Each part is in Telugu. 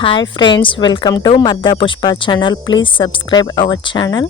Hi friends welcome to Madda Pushpa channel. Please subscribe our channel.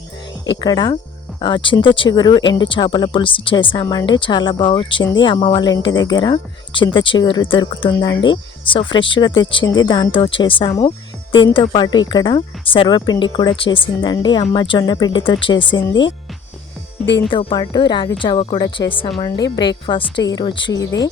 ఇక్కడ చింత చిగురు ఎండు చేపల పులుసు చేసామండి చాలా బాగా వచ్చింది అమ్మ వాళ్ళ ఇంటి దగ్గర చింత చిగురు దొరుకుతుందండి. సో ఫ్రెష్గా తెచ్చింది. దాంతో చేసాము దీంతో పాటు ఇక్కడ సర్వపిండి కూడా చేసిందండి. అమ్మ జొన్న పిండితో చేసింది. దీంతో పాటు రాగి జావ కూడా చేసామండి బ్రేక్ఫాస్ట్ ఈరోజు ఇది.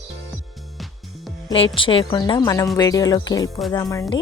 లేట్ చేయకుండా మనం వీడియోలోకి వెళ్ళిపోదామండి.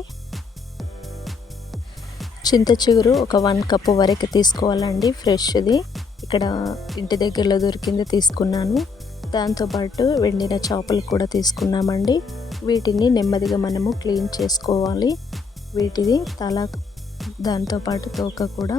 చింత చిగురు ఒక వన్ కప్ వరకు తీసుకోవాలండి ఫ్రెష్ది. ఇక్కడ ఇంటి దగ్గరలో దొరికింది తీసుకున్నాను. దాంతోపాటు వెండిన చేపలు కూడా తీసుకున్నామండి. వీటిని నెమ్మదిగా మనము క్లీన్ చేసుకోవాలి. వీటిది తల దాంతోపాటు తోక కూడా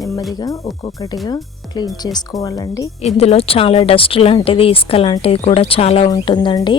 నెమ్మదిగా ఒక్కొక్కటిగా క్లీన్ చేసుకోవాలండి. ఇందులో చాలా డస్ట్ లాంటిది ఇసుక లాంటిది కూడా చాలా ఉంటుందండి.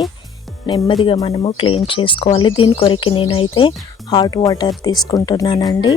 నెమ్మదిగా మనము క్లీన్ చేసుకోవాలి. దీని కొరకు నేనైతే హాట్ వాటర్ తీసుకుంటున్నానండి.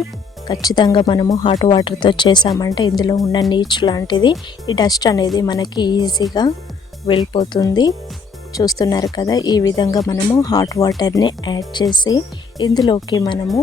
ఖచ్చితంగా మనము హాట్ వాటర్తో చేసామంటే ఇందులో ఉన్న నీచు లాంటిది ఈ డస్ట్ అనేది మనకి ఈజీగా వెళ్ళిపోతుంది. చూస్తున్నారు కదా ఈ విధంగా మనము హాట్ వాటర్ని యాడ్ చేసి ఇందులోకి మనము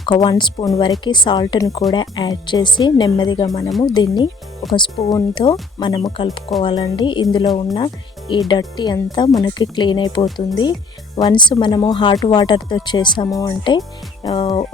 ఒక వన్ స్పూన్ వరకు సాల్ట్ని కూడా యాడ్ చేసి నెమ్మదిగా మనము దీన్ని ఒక స్పూన్తో మనము కలుపుకోవాలండి. ఇందులో ఉన్న ఈ డట్టి అంతా మనకి క్లీన్ అయిపోతుంది. వన్స్ మనము హాట్ వాటర్తో చేసాము అంటే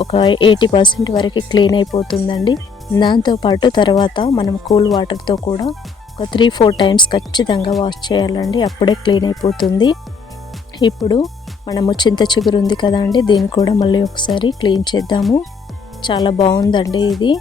ఒక ఎయిటీ పర్సెంట్ వరకు క్లీన్ అయిపోతుందండి. దాంతోపాటు తర్వాత మనం కూల్ వాటర్తో కూడా ఒక త్రీ ఫోర్ టైమ్స్ ఖచ్చితంగా వాష్ చేయాలండి. అప్పుడే క్లీన్ అయిపోతుంది. ఇప్పుడు మనము చింత చిగురు ఉంది కదండి దీన్ని కూడా మళ్ళీ ఒకసారి క్లీన్ చేద్దాము. చాలా బాగుందండి ఇది.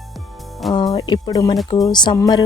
ఇప్పుడు మనకు సమ్మర్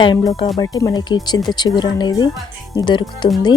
టైంలో కాబట్టి మనకి చింత చిగురు అనేది దొరుకుతుంది.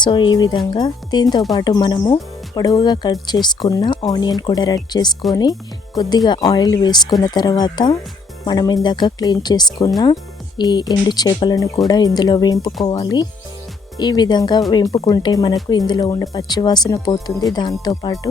సో ఈ విధంగా దీంతో పాటు మనము పొడవుగా కట్ చేసుకున్న ఆనియన్ కూడా రెడ్ చేసుకొని కొద్దిగా ఆయిల్ వేసుకున్న తర్వాత మనం ఇందాక క్లీన్ చేసుకున్న ఈ ఎండు చేపలను కూడా ఇందులో వేంపుకోవాలి. ఈ విధంగా వేంపుకుంటే మనకు ఇందులో ఉన్న పచ్చివాసన పోతుంది. దాంతోపాటు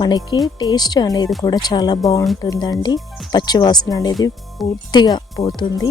మనకి టేస్ట్ అనేది కూడా చాలా బాగుంటుందండి. పచ్చివాసన అనేది పూర్తిగా పోతుంది.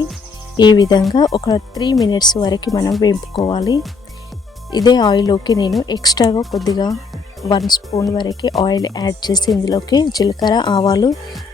ఈ విధంగా ఒక త్రీ మినిట్స్ వరకు మనం వేపుకోవాలి. ఇదే ఆయిల్లోకి నేను ఎక్స్ట్రాగా కొద్దిగా వన్ స్పూన్ వరకు ఆయిల్ యాడ్ చేసి ఇందులోకి జీలకర్ర ఆవాలు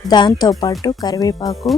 దాంతోపాటు కరివేపాకు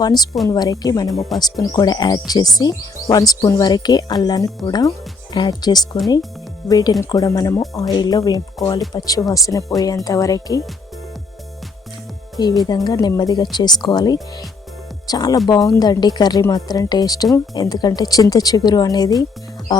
వన్ స్పూన్ వరకు మనము పసుపును కూడా యాడ్ చేసి వన్ స్పూన్ వరకు అల్లాన్ని కూడా యాడ్ చేసుకొని వీటిని కూడా మనము ఆయిల్లో వేపుకోవాలి పచ్చి వాసన పోయేంత వరకు. ఈ విధంగా నెమ్మదిగా చేసుకోవాలి. చాలా బాగుందండి కర్రీ మాత్రం టేస్ట్. ఎందుకంటే చింత చిగురు అనేది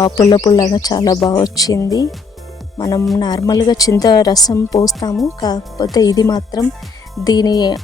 పుల్ల పుల్లగా చాలా బాగా వచ్చింది. మనం నార్మల్గా చింత రసం పోస్తాము. కాకపోతే ఇది మాత్రం దీని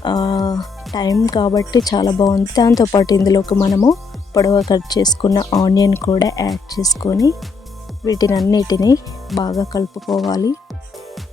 టైం కాబట్టి చాలా బాగుంది. దాంతోపాటు ఇందులోకి మనము పొడవ కట్ చేసుకున్న ఆనియన్ కూడా యాడ్ చేసుకొని వీటిని అన్నిటిని బాగా కలుపుకోవాలి.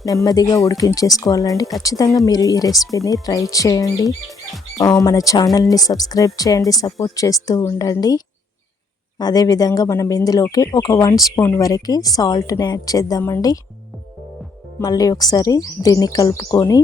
నెమ్మదిగా ఉడికించేసుకోవాలండి. ఖచ్చితంగా మీరు ఈ రెసిపీని ట్రై చేయండి. మన ఛానల్ని సబ్స్క్రైబ్ చేయండి సపోర్ట్ చేస్తూ ఉండండి. అదేవిధంగా మనం ఇందులోకి ఒక వన్ స్పూన్ వరకు సాల్ట్ని యాడ్ చేద్దామండి. మళ్ళీ ఒకసారి దీన్ని కలుపుకొని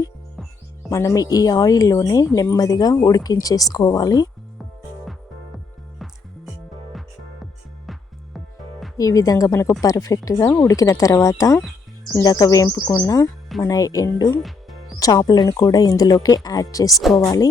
మనం ఈ ఆయిల్లోనే నెమ్మదిగా ఉడికించేసుకోవాలి. ఈ విధంగా మనకు పర్ఫెక్ట్గా ఉడికిన తర్వాత ఇందాక వేంపుకున్న మన ఎండు చేపలను కూడా ఇందులోకి యాడ్ చేసుకోవాలి.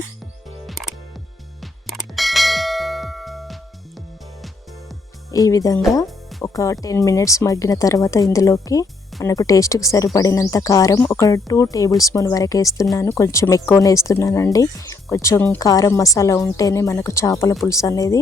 ఈ విధంగా ఒక టెన్ మినిట్స్ మగ్గిన తర్వాత ఇందులోకి మనకు టేస్ట్కి సరిపడినంత కారం ఒక టూ టేబుల్ స్పూన్ వరకు వేస్తున్నాను. కొంచెం ఎక్కువనే వేస్తున్నానండి. కొంచెం కారం మసాలా ఉంటేనే మనకు చేపల పులుసు అనేది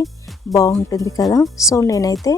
బాగుంటుంది కదా. సో నేనైతే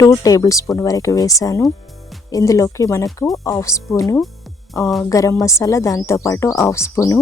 టూ టేబుల్ స్పూన్ వరకు వేసాను ఇందులోకి మనకు హాఫ్ స్పూను గరం మసాలా దాంతోపాటు హాఫ్ స్పూను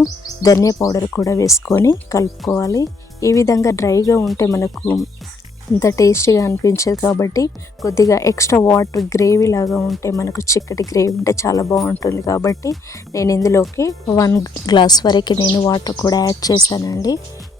ధనియా పౌడర్ కూడా వేసుకొని కలుపుకోవాలి. ఈ విధంగా డ్రైగా ఉంటే మనకు అంత టేస్టీగా అనిపించదు కాబట్టి కొద్దిగా ఎక్స్ట్రా వాటర్ గ్రేవీ లాగా ఉంటే మనకు చిక్కటి గ్రేవీ ఉంటే చాలా బాగుంటుంది కాబట్టి నేను ఇందులోకి వన్ గ్లాస్ వరకు నేను వాటర్ కూడా యాడ్ చేశానండి.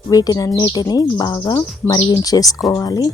వీటిని అన్నిటిని బాగా మరిగించేసుకోవాలి.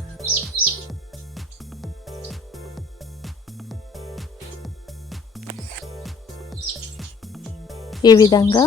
ఈ విధంగా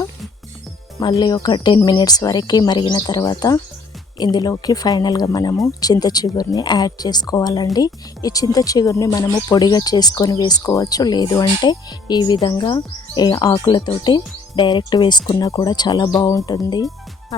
మళ్ళీ ఒక టెన్ మినిట్స్ వరకు మరిగిన తర్వాత ఇందులోకి ఫైనల్గా మనము చింత చిగురిని యాడ్ చేసుకోవాలండి. ఈ చింత చిగురిని మనము పొడిగా చేసుకొని వేసుకోవచ్చు. లేదు అంటే ఈ విధంగా ఆకులతోటి డైరెక్ట్ వేసుకున్నా కూడా చాలా బాగుంటుంది.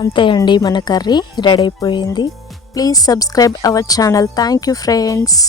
అంతే అండి మన కర్రీ రెడీ అయిపోయింది. Please subscribe our channel. Thank you friends.